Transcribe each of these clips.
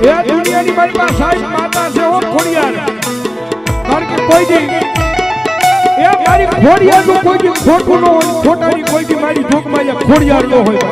એ દુનિયાની મારી પાસે સાહેબ માતા છે, હો ખોડિયાર. કારણ એ મારી ખોડિયાર નું કોઈ દી ખોટું ન મારી જોગમાં અહીંયા ખોડિયાર હોય.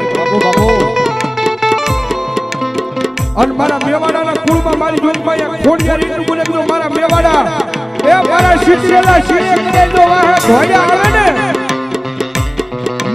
અને મારા મેવાડાના કુળમાં મારી જોગમાં અહીંયા ખોડિયાર એટલું મારા મેવાડા, એ મારા શીતળેલા શીરે કરે આવે ને?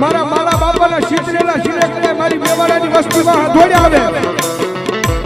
મારા મારા બાપાના શીતળેલા શીરે મારી મેવાડાની વસ્તીમાં ધોયા આવે.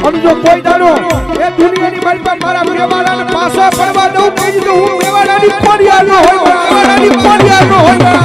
અને જો કોઈ દાડો. એ દુનિયાની મારી પાસે મારા મેવાડાને પાછા પડવા દઉં. કહી દીધું હું મેવાડાની ન હોય મેવાડાની ખોડિયાર ન હોય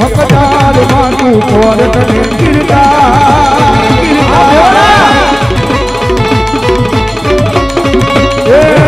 હકદાર માનું કોર તને કિરદાર